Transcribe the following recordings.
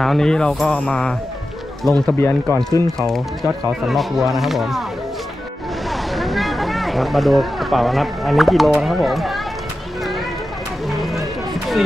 เช้านี้เราก็มาลงทะเบียนก่อนขึ้นเขายอดเขาสันนอกวัวนะครับผมครับมาดูกระเป๋านะครับอันนี้กิโลนะครับผม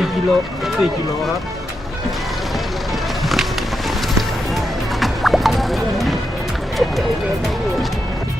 4กิโล4กิโลครับ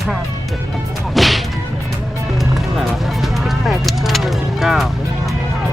ห้าเจ็ดเท่าไหร่วะแปดสิบเก้าเก้า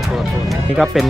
ตัวตัวนี่ก็เป็น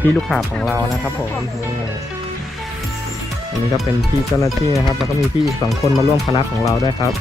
พี่ลูกหาบของเรานะครับผมอันนี้ก็เป็นพี่เจ้าหน้าที่นะครับ แล้วก็มีพี่อีกสองคนมาร่วมคณะของเราด้วยครับ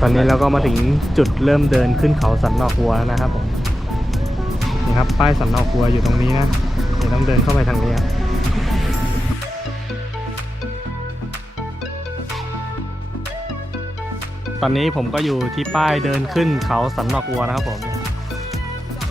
ตอนนี้เราก็มาถึงจุดเริ่มเดินขึ้นเขาสันนอกวัวแล้วนะครับผม นี่ครับ ป้ายสันนอกวัวอยู่ตรงนี้นะเดี๋ยวต้องเดินเข้าไปทางนี้ครับตอนนี้ผมก็อยู่ที่ป้ายเดินขึ้นเขาสันนอกวัวนะครับผม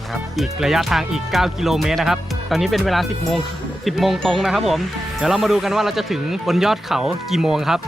นะครับ อีกระยะทางอีก 9 กิโลเมตรนะครับ ตอนนี้เป็นเวลา 10โมง10โมงตรงนะครับผม เดี๋ยวเรามาดูกันว่าเราจะถึงบนยอดเขากี่โมงครับ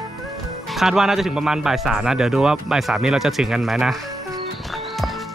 คาดว่าน่าจะถึงประมาณบ่ายสามนะ เดี๋ยวดูว่าบ่ายสามนี้เราจะถึงกันไหมนะ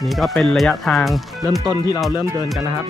นี่ก็เป็นระยะทางเริ่มต้นที่เราเริ่มเดินกันนะครับ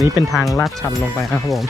นี่เป็นทางลาดชันลงไปนะครับผม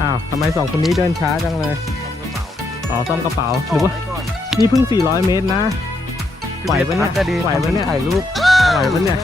อ้าวทำไมสองคนนี้เดินช้าจังเลย อ๋อซ่อมกระเป๋าหรือว่านี่เพิ่ง 400 เมตรนะไหวปะเนี่ยไหวปะเนี่ยถ่ายรูปไหวปะเนี่ย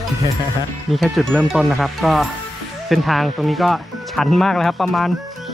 นี่แค่จุดเริ่มต้นนะครับ ก็เส้นทางตรงนี้ก็ชันมากเลยครับ ประมาณ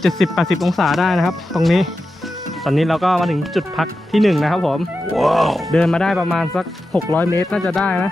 70-80 องศาได้นะครับ ตรงนี้ ตอนนี้เราก็มาถึงจุดพักที่หนึ่งนะครับผมเดินมาได้ประมาณสัก 600 เมตรน่าจะได้นะ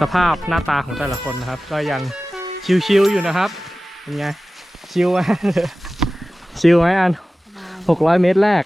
สภาพหน้าตาของแต่ละคนนะครับ ก็ยังชิวๆอยู่นะครับเป็นไงชิวไหมชิวไหมอัน600 เมตรแรก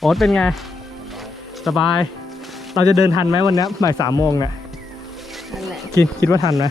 โอ๊ตเป็นไง สบาย เราจะเดินทันไหมวันเนี้ยบ่ายสามโมงเนี่ยนั่นแหละคิดคิดว่าทันไหม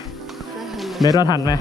เมตรว่าทันไหม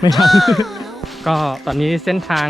ไม่ทัน ก็ตอนนี้เส้นทาง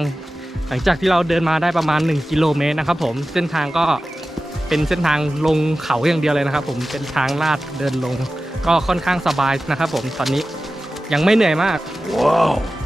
หลังจากที่เราเดินมาได้ประมาณ 1 กิโลเมตรนะครับผมเส้นทางก็เป็นเส้นทางลงเขาอย่างเดียวเลยนะครับ ผมเป็นทางลาดเดินลง ก็ค่อนข้างสบายนะครับ ผมตอนนี้ยังไม่เหนื่อยมากเ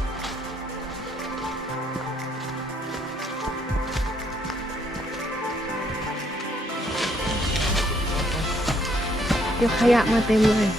ดี๋ยวขยะมาเต็มเลย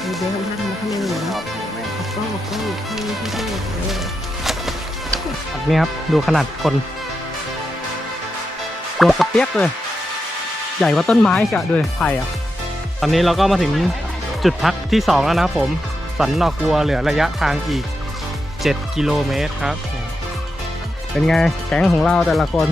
เดี๋ยวเดี๋ยวทำท่าทำมาข้างในหนูนะเอากล้องเอากล้องข้างนี้ที่ที่เออนี่ครับ ดูขนาดคนตัวกระเปียกเลย ใหญ่กว่าต้นไม้กะด้วยไผ่อะตอนนี้เราก็มาถึงจุดพักที่ 2 แล้วนะครับผม สันนอกวัวเหลือระยะทางอีก 7 กิโลเมตรครับ เป็นไงแก๊งของเราแต่ละคน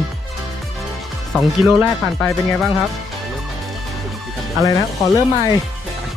2 กิโลแรกผ่านไปเป็นไงบ้างครับ อะไรนะ ขอเริ่มใหม่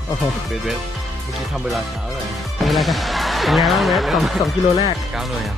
โอ้โหเบสเบสเมื่อกี้ทำเวลาเช้าเลยเป็นไรกันเป็นไงบ้างเนสสองสองกิโลแรก เก้าเลยอะ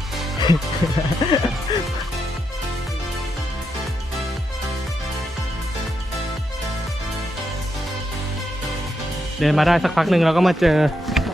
เดินมาได้สักพักหนึ่งเราก็มาเจอ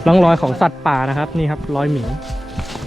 ร่องรอยของสัตว์ป่านะครับ นี่ครับรอยหมี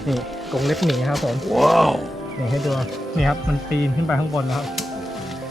นี่กรงเล็บหมีครับผมว้าวนี่ให้ดูนี่ครับมันปีนขึ้นไปข้างบนนะครับ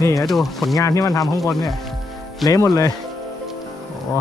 นี่แล้วดูผลงานที่มันทำข้างบนเนี่ย เละหมดเลย โอ้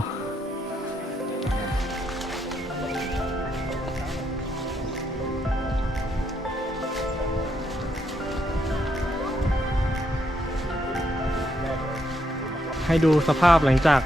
ให้ดูสภาพหลังจาก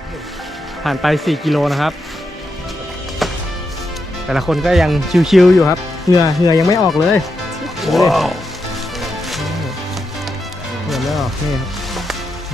ผ่านไป 4 กิโลนะครับ แต่ละคนก็ยังชิวๆอยู่ครับ เหงื่อเหงื่อยังไม่ออกเลยดูดิเหมือนแล้วนี่ครับน้อง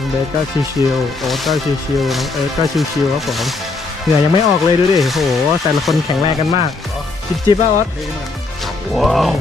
เบสก็ชิวๆโอ๊ตก็ชิวๆน้องเอิร์ธก็ชิวๆครับผมเหงื่อยังไม่ออกเลยดูดิโหแต่ละคนแข็งแรงกันมาก จิบจิบป่ะโอ๊ตว้าว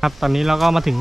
ครับตอนนี้เราก็มาถึง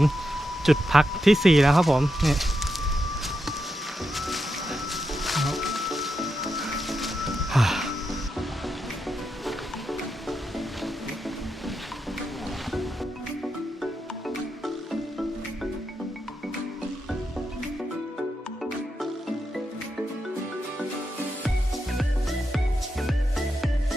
จุดพักที่ 4 แล้วครับผมนี่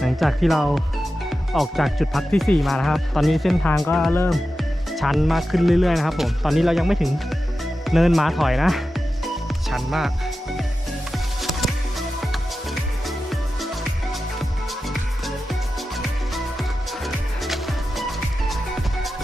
หลังจากที่เรา ออกจากจุดพักที่ 4 มานะครับ ตอนนี้เส้นทางก็เริ่มชันมากขึ้นเรื่อยๆนะครับผม ตอนนี้เรายังไม่ถึงเนินหมาถอยนะ ชันมาก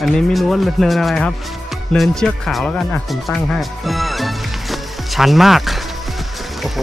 อันนี้ไม่รู้ว่าเนินอะไรครับ เนินเชือกขาวแล้วกันอะผมตั้งให้ ชันมาก โอ้โห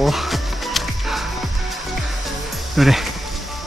ดูดิ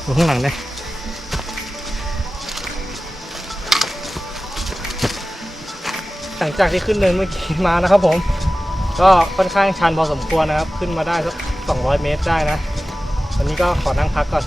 ดูข้างหลังดิ หลังจากที่ขึ้นเนินเมื่อกี้มานะครับผม ก็ค่อนข้างชันพอสมควรนะครับ ขึ้นมาได้สัก200 เมตรได้นะตอนนี้ก็ขอนั่งพักก่อน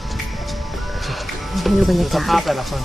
ดูบรรดูยาสกาศภาพแต่ละคน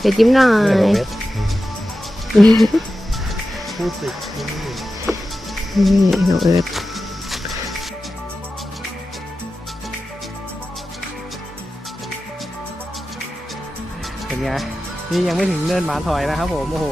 เดี๋ยวจิ้มหน่อยพูดสินี่น้องเอิร์ธเป็นไงนี่ยังไม่ถึงเนินหมาถอยนะครับผมโอ้โห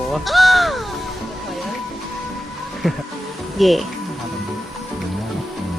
เย่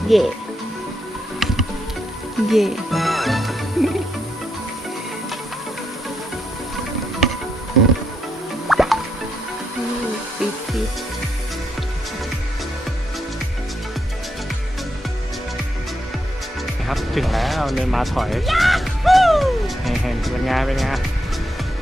เย่เย่ปิดปิดนะครับถึงแล้วเนินมาถอยเห็นเป็นไงเป็นไง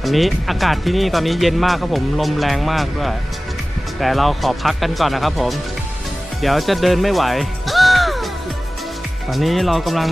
อันนี้อากาศที่นี่ตอนนี้เย็นมากครับผมลมแรงมากด้วย แต่เราขอพักกันก่อนนะครับผม เดี๋ยวจะเดินไม่ไหว ตอนนี้เรากำลัง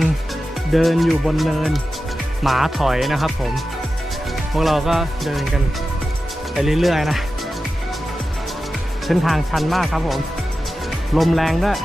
เดินอยู่บนเนิน หมาถอยนะครับผม พวกเราก็เดินกันไปเรื่อยๆนะ เส้นทางชันมากครับผม ลมแรงด้วย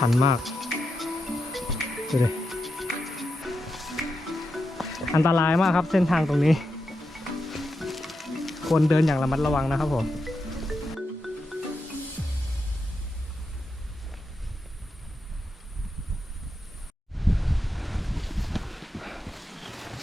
ชันมากดูดิอันตรายมากครับเส้นทางตรงนี้ ควรเดินอย่างระมัดระวังนะครับผม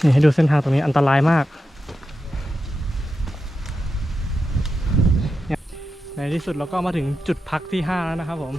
นี่ให้ดูเส้นทางตรงนี้อันตรายมาก ในที่สุดเราก็มาถึงจุดพักที่ 5 แล้วนะครับผม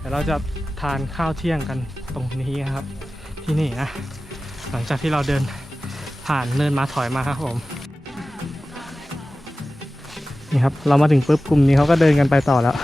เดี๋ยวเราจะทานข้าวเที่ยงกันตรงนี้นะครับ ที่นี่นะ หลังจากที่เราเดินผ่านเนินมาถอยมาครับผมนี่ครับ เรามาถึงปุ๊บกลุ่มนี้เขาก็เดินกันไปต่อแล้ว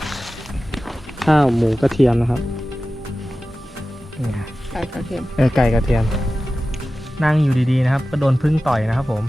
ข้าวหมูกระเทียมนะครับนี่ฮะไก่กระเทียมเออไก่กระเทียม นั่งอยู่ดีๆนะครับ ก็โดนพึ่งต่อยนะครับผม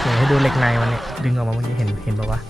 เดี๋ยวให้ดูเหล็กในมันเนี่ยดึงออกมาเมื่อกี้เห็นเห็นปะวะ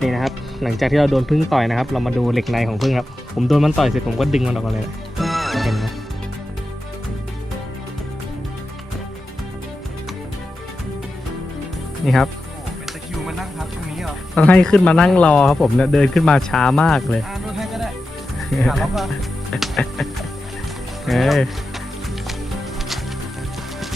นี่นะครับ หลังจากที่เราโดนพึ่งต่อยนะครับ เรามาดูเหล็กในของพึ่งครับ ผมโดนมันต่อยเสร็จผมก็ดึงมันออกมาเลยเห็นไหมนี่ครับเป็นตะคริวมานั่งพักตรงนี้เหรอต้องให้ขึ้นมานั่งรอครับผมเนี่ยเดินขึ้นมาช้ามากเลยอ่านวดให้ก็ได้หาล็อกก็เอ้ย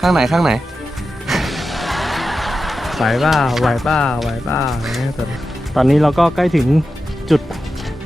ข้างไหนข้างไหน ไหวป้าไหวป้าไหวป้าเนี่ยตอน ตอนนี้เราก็ใกล้ถึงจุด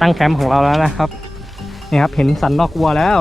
ตั้งแคมป์ของเราแล้วนะครับนี่ครับ เห็นสันนอกวัวแล้ว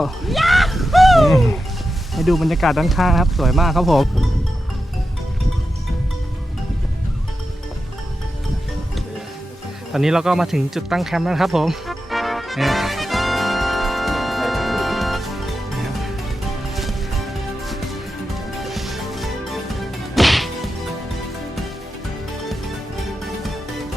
ให้ดูบรรยากาศด้านข้างครับ สวยมากครับผมตอนนี้เราก็มาถึงจุดตั้งแคมป์แล้วครับผม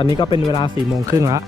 ตอนนี้ก็เป็นเวลาสี่โมงครึ่งแล้ว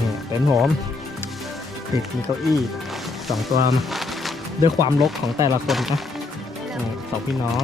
นี่เต็นท์ผมติดมีเก้าอี้สองตัวมาด้วยความรกของแต่ละคนนะนี่สองพี่น้อง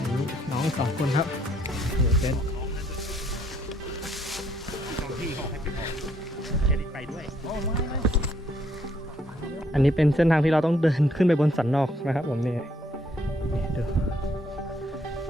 นี่น้องสองคนครับเดี๋ยวเต้นอันนี้เป็นเส้นทางที่เราต้องเดินขึ้นไปบนสันนอกนะครับผมนี่นี่ดู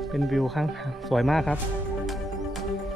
เป็นวิวข้างทางสวยมากครับ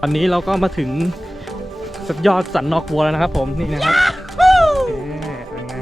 ตอนนี้เราก็มาถึงสุดยอดสันนอกวัวแล้วนะครับ ผมนี่นะครับนี่เป็นไง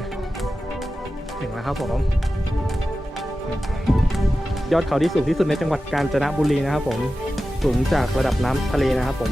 ถึงแล้วครับผม ยอดเขาที่สูงที่สุดในจังหวัดกาญจนบุรีนะครับ ผมสูงจากระดับน้ำทะเลนะครับ ผม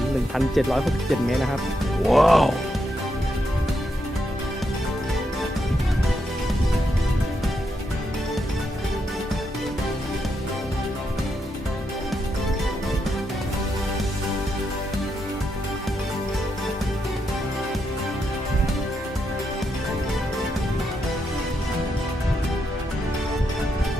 1,767 เมตรนะครับ ว้าว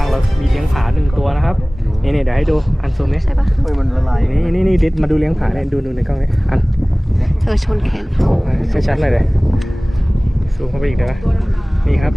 ล่างเรามีเลี้ยงผาหนึ่งตัวนะครับนี่นี่เดี๋ยวให้ดูอันซูมนี้ใช่ปะเฮ้ยมันละลายนี่นี่นี่ดิดมาดูเลี้ยงผาเนี่ยดูดูในกล้องนี้อันเธอชนแขนเขาให้ชัดหน่อยเลยซูมเข้าไปอีกเดี๋ยวนะนี่ครับ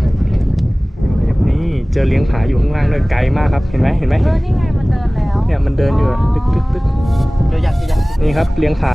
นี่เจอเลี้ยงผาอยู่ข้างล่างเลยไกลมากครับเห็นไหมเห็นไหมเออนี่ไงมันเดินแล้วเนี่ยมันเดินอยู่อะตึกตึกตึกเดี๋ยวยักษ์ยักษ์นี่ครับเลี้ยงผา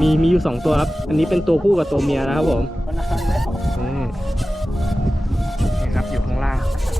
มีมีอยู่สองตัวครับ อันนี้เป็นตัวผู้กับตัวเมียนะครับผมมันนานแล้วอืม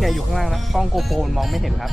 เนี่ยอยู่ข้างล่างนะกล้องโกโปรมองไม่เห็นครับ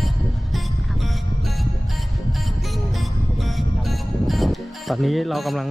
ตอนนี้เรากำลัง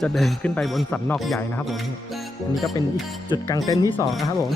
จะเดินขึ้นไปบนสันนอกใหญ่นะครับผมอันนี้ก็เป็นอีกจุดกางเต็นท์ที่สองนะครับผม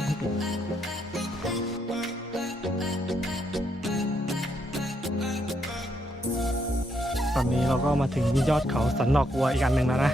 ตอนนี้เราก็มาถึงยอดเขาสันนอกวัวอีกอันหนึ่งแล้วนะ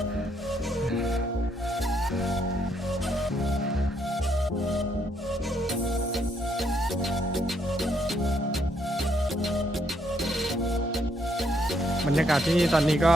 บรรยากาศที่นี่ตอนนี้ก็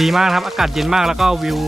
ดีมากครับ อากาศเย็นมากแล้วก็วิว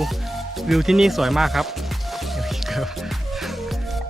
วิวที่นี่สวยมากครับเดี๋ยวอีกครับ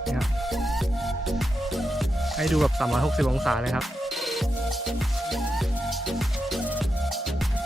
นี่ครับให้ดูแบบ 360 องศาเลยครับ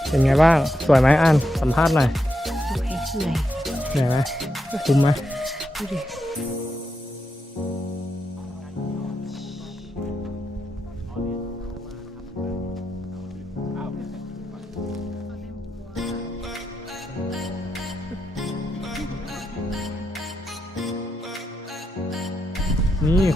เป็นไงบ้าง สวยไหมอันสัมภาษณ์หน่อยโอเคเหนื่อยเหนื่อยไหมคุ้มไหมดูดิ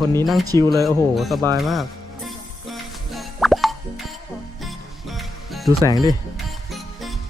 คนนี้นั่งชิลเลย โอ้โห สบายมาก ดูแสงดิ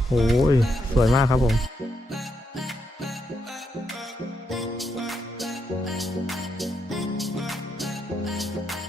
โอ้ย สวยมากครับผม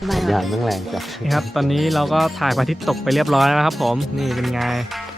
ไม่หรยาอกนมันแรงจัดนี่ครับ ตอนนี้เราก็ถ่ายพระอาทิตย์ตกไปเรียบร้อยแล้วนะครับผม นี่เป็นไง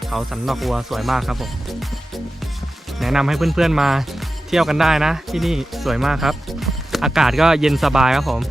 เขาสันนอกวัวสวยมากครับผม แนะนำให้เพื่อนๆมาเที่ยวกันได้นะ ที่นี่สวยมากครับ อากาศก็เย็นสบายครับผม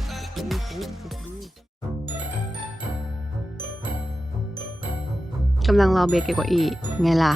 กำลังรอเบสเก็บเก้าอี้ไงล่ะ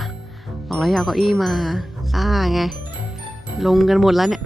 บอกแล้วอยากเก้าอี้มาซ่าไง ลงกันหมดแล้วเนี่ย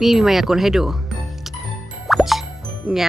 นี่มีมายากลให้ดูไง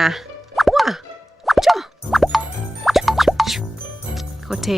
ว้าจ้าโคเท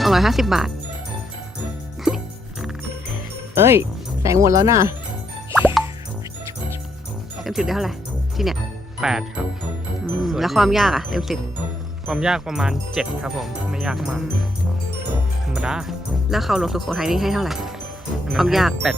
สองร้อยห้าสิบบาท เอ้ย แสงหมดแล้วน่ะ เต็มสิบได้เท่าไหร่ที่เนี่ย8ครับ อืมสวยดี แล้วความยากอะเต็มสิบความยากประมาณ 7 ครับผม ไม่ยากมาก ธรรมดาแล้วเขาหลวงสุโขทัยนี่ให้เท่าไหร่ อันนั้นความยาก ให้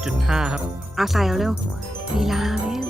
8.5 ครับ เอาใส่เอาเร็วลีลาแม่ง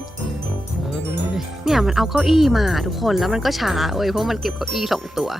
เออดูนี่ดิเนี่ยมันเอาเก้าอี้มาทุกคนแล้วมันก็ช้าเว้ยเพราะมันเก็บเก้าอี้สองตัว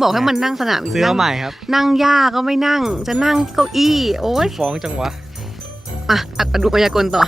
บอกให้มันนั่งสนามบินซื้อนั่มางใหม่ครับนั่งยากก็ไม่นั่ง จะนั่งเก้าอี้โอ๊ย ฟ้องจังวะ อะอัดมาดูมายากลต่อ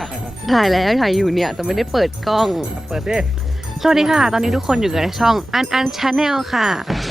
ถ่ายครับถ่ายแล้วถ่ายอยู่เนี่ย แต่ไม่ได้เปิดกล้อง เปิดดิสวัสดีค่ะ ตอนนี้ทุกคนอยู่กับช่องอันอันชาแนลค่ะ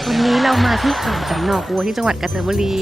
วันนี้เรามาที่เขาสันนอกวัวที่จังหวัดกาญจนบุรี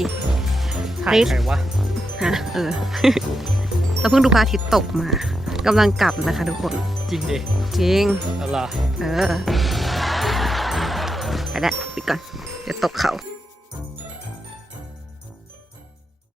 ถ่ายใครวะฮะเออเราเพิ่งดูพระอาทิตย์ตกมากำลังกลับนะคะทุกคน จริงดิจริงอะไรเออ ไปแล้วปิดก่อน เดี๋ยวตกเขา